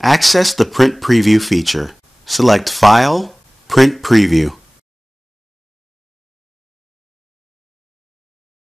Access the Print Preview feature. Select File, Print Preview.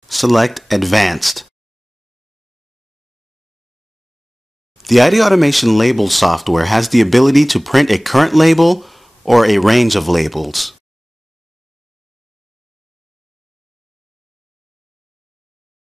Select Advanced. The IDAutomation Label software has the ability to print a current label or a range of labels.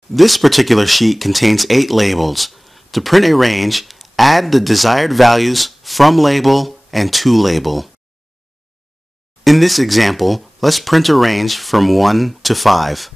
This particular sheet contains eight labels. To print a range, add the desired values from label and to label. In this example, let's print a range from 1 to 5.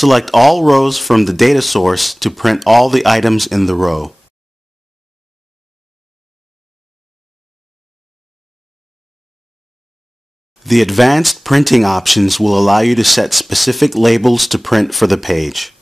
Select all rows from the data source to print all the items in the row. The advanced printing options will allow you to set specific labels to print for the page.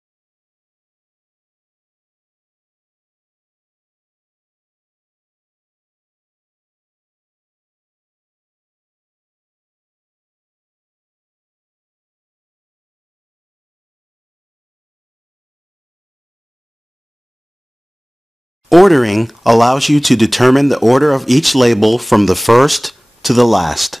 Ordering allows you to determine the order of each label from the first to the last.